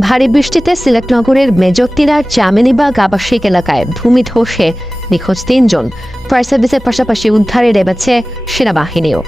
ভারী বৃষ্টিতে সিলেট নগরের মেজক্তিরার চামেনিবাগ আবাসিক এলাকায় ভূমি ধসে নিখোঁজ তিনজন। ফায়ার সার্ভিসের পাশাপাশি উদ্ধারে নেমেছে সেনাবাহিনীও।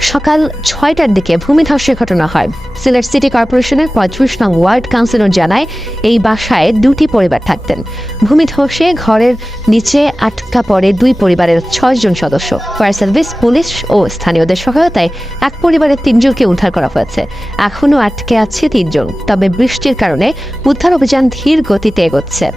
সকাল ছয়টার দিকে ভূমিধসের ঘটনা হয়। সিলেট সিটি কর্পোরেশনের পঁয়ত্রিশ নং ওয়ার্ড কাউন্সিলর জানায়, এই বাসায় দুটি পরিবার থাকতেন। ভূমিধসে ঘরের নিচে আটকা পড়ে দুই পরিবারের ছয়জন সদস্য। ফায়ার সার্ভিস, পুলিশ ও স্থানীয়দের সহায়তায় এক পরিবারের তিনজনকে উদ্ধার করা হয়েছে। এখনও আটকে আছে তিনজন, তবে বৃষ্টির কারণে উদ্ধার অভিযান ধীর গতিতে এগোচ্ছে।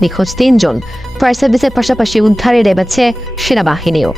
নিখোঁজ তিনজন। ফায়ার সার্ভিসের পাশাপাশি উদ্ধারে নেমেছে সেনাবাহিনীও।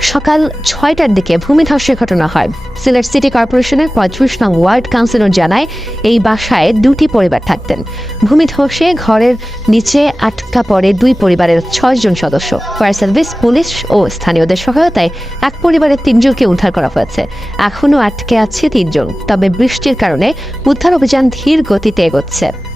সকাল ছয়টার দিকে ভূমিধসের ঘটনা হয়। সিলেট সিটি কর্পোরেশনের পঁয়ত্রিশ নং ওয়ার্ড কাউন্সিলর জানায়, এই বাসায় দুটি পরিবার থাকতেন। ভূমিধসে ঘরের নিচে আটকা পড়ে দুই পরিবারের ছয়জন সদস্য। ফায়ার সার্ভিস, পুলিশ ও স্থানীয়দের সহায়তায় এক পরিবারের তিনজনকে উদ্ধার করা হয়েছে। এখনও আটকে আছে তিনজন, তবে বৃষ্টির কারণে উদ্ধার অভিযান ধীর গতিতে এগোচ্ছে।